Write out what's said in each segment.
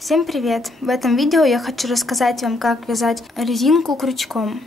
Всем привет! В этом видео я хочу рассказать вам, как вязать резинку крючком.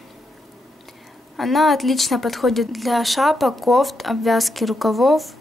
Она отлично подходит для шапок, кофт, обвязки рукавов,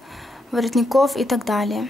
воротников и так далее.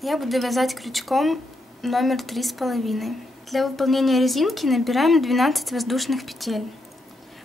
Я буду вязать крючком номер три с половиной. Для выполнения резинки набираем 12 воздушных петель.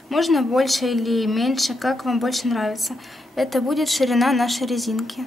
Можно больше или меньше, как вам больше нравится. Это будет ширина нашей резинки.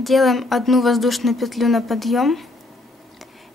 Делаем одну воздушную петлю на подъем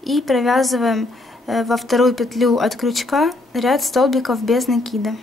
и провязываем э, во вторую петлю от крючка ряд столбиков без накида.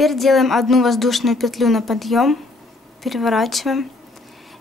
Теперь делаем одну воздушную петлю на подъем, переворачиваем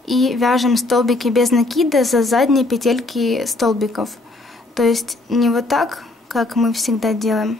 и вяжем столбики без накида за задние петельки столбиков. То есть не вот так, как мы всегда делаем,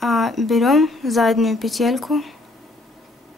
а берем заднюю петельку,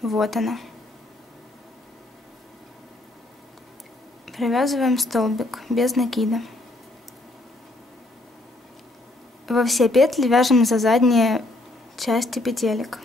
вот она. Провязываем столбик без накида. Во все петли вяжем за задние части петелек.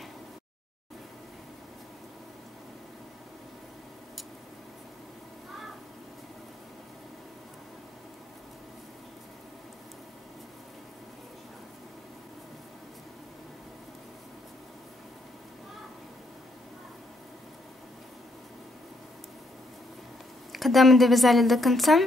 Когда мы довязали до конца,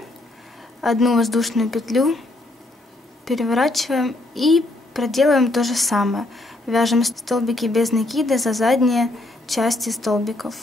одну воздушную петлю переворачиваем и проделаем то же самое. Вяжем столбики без накида за задние части столбиков.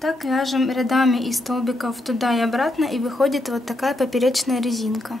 Так вяжем рядами из столбиков туда и обратно и выходит вот такая поперечная резинка.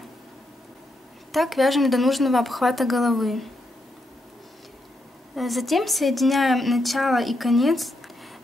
Так вяжем до нужного обхвата головы. Э, затем соединяем начало и конец.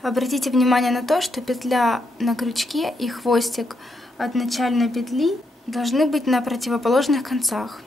Обратите внимание на то, что петля на крючке и хвостик от начальной петли должны быть на противоположных концах.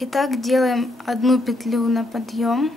Итак, делаем одну петлю на подъем.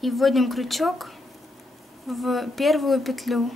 И вводим крючок в первую петлю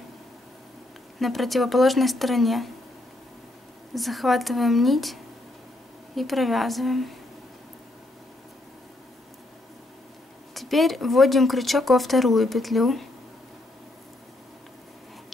на противоположной стороне. Захватываем нить и провязываем. Теперь вводим крючок во вторую петлю.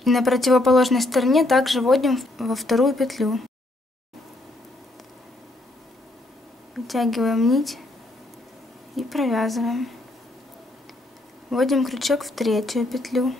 И на противоположной стороне также вводим во вторую петлю. Вытягиваем нить и провязываем. Вводим крючок в третью петлю.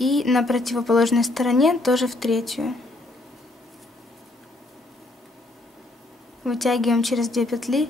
И на противоположной стороне тоже в третью. вытягиваем через две петли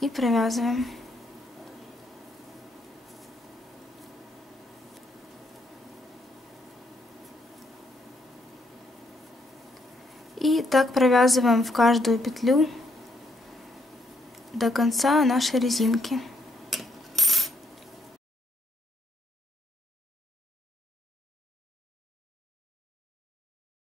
и провязываем. И так провязываем в каждую петлю до конца нашей резинки.